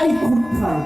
ไอ้คุณไทย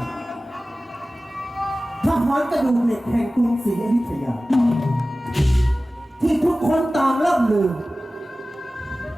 ทหารกระดูกเหล็กแห่งกรุงศรีอยุธยา ที่ทุกคนตามล่ำลือ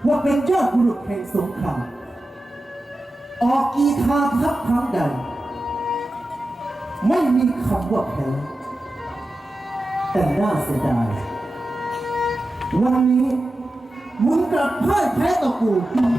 ว่าเป็นยอดบุรุษแห่งสงครามออกกีทาทัพครั้งใด ไม่มีคำว่าแพ้แต่น่าเสียดาย วันนี้มึงกลับพ่ายแพ้ต่อกู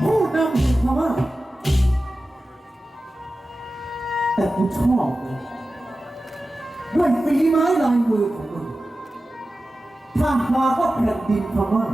ผู้นำแห่งพม่า แต่กูชอบนะด้วยฝีไม้ลายมือของมึงถ้าหากว่าแผ่นดินพม่า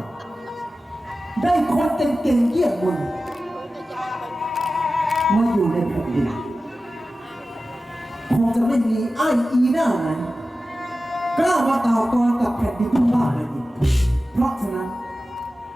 ได้คนเก่งๆเยี่ยมมึงมาอยู่ในแผ่นดินคงจะไม่มีไอ้อีหน้าไหนกล้ามาต่อกรกับแผ่นดินพม่าเลยอีกเพราะฉะนั้น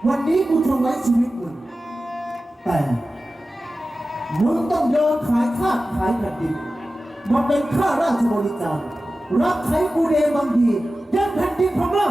วันนี้กูจะไว้ชีวิตมึงแต่ มึงต้องยอมขายข้าขายแผ่นดินมาเป็นข้าราชบริจารับใช้กูเดบางทียันแผ่นดินพม่า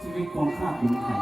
ชีวิตของข้าขุนไทย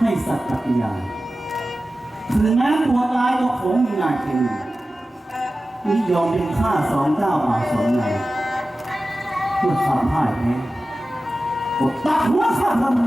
ให้สัตย์ปฏิญาณถึงแม้ตัวตายก็คงมีงานเพียงหนึ่งนิยอมเป็นข้าสองเจ้าอาสองในเพื่อความพ่ายแพ้กดตัดหัวข้าทำไม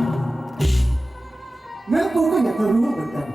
งั้นกูก็อยากจะรู้เหมือนกัน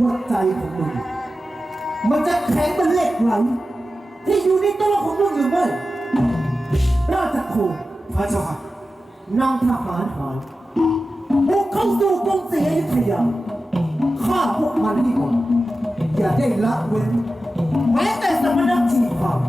ว่าใจของมึงมันจะแข็งเป็นเหล็กไหลที่อยู่ในตัวของมึงหรือไม่ราชโคพระเจ้าค่ะนำทหารหารบุกเข้าสู่กรุงศรีอยุธยาฆ่าพวกมันให้หมดอย่าได้ละเว้นแม้แต่สมณะชีพราม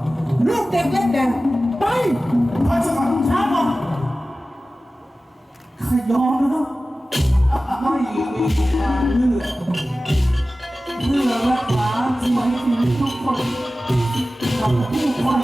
ลูกเด็กเล็กแดงไปพระเจ้าค่ะ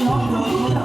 ไม่ได้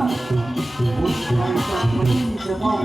บุญใจจังมันที่จะต้อง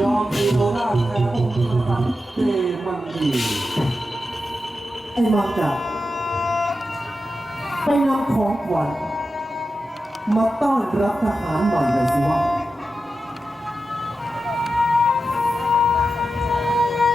ยอมมีโลราแทนองค์พระเดมันดีไอ้มังจากไปนำของขวัญมาต้อนรับทหารใหม่เลยสิวะ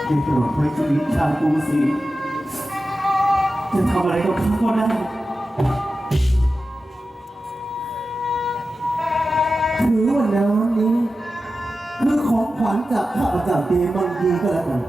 ได้โปรดไว้ชีวิตชาวกรุงศรีจะทำอะไรกับเขาก็ได้ จากข้าพเจ้าเดมังยีก็แล้วกัน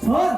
เชิญ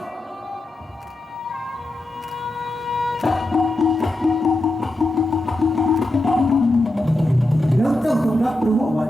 แล้วเจ้าจงรับรู้เอาไว้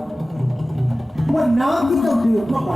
ว่าน้ำที่เจ้าดื่มเข้าไป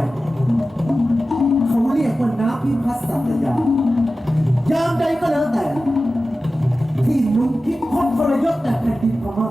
เขาเรียกว่าน้ำพิพัฒน์สัตยายามใดก็แล้วแต่ ที่ลุงคิดคนทรยศแต่แผ่นดินพม่า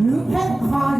หรือแพ่งพาย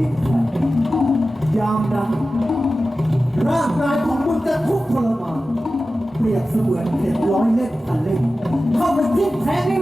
ยยามนั้นร่างกายของมึงจะทุกข์ทรมานเปรียบเสมือนเห็ดร้อยเล่มพันเล่มเข้าไปทิ่มแทง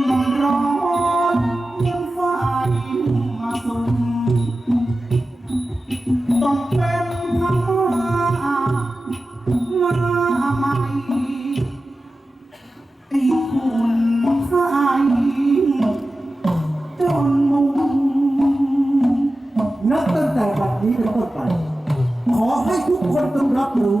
ต้องรู้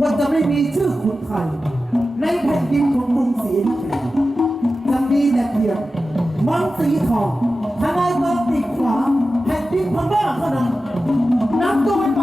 ว่าจะไม่มีชื่อขุนไทยในแผ่นดินของกรุงศรีอยุธยาจะมีแต่เพียงมังสีทองทนายเมืองปีกขวาแผ่นดินพม่าเท่านั้นนำตัวมันไป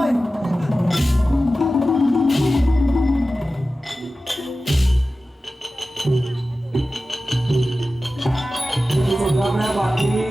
คุณผู้ชมครับและบัดนี้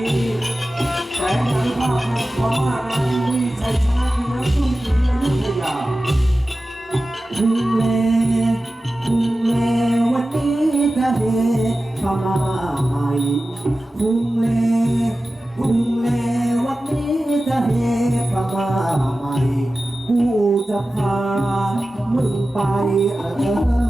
แสงสันภาพพม่านะ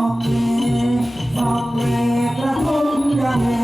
องแม่สองแม่กระทุ่มกระแม่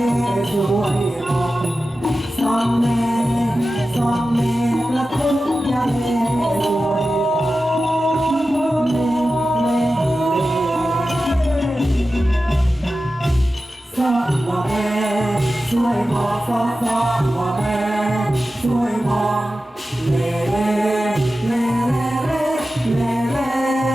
ช่วยมออง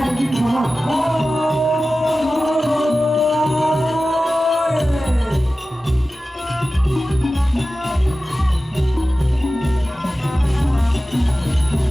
Thank you for oh.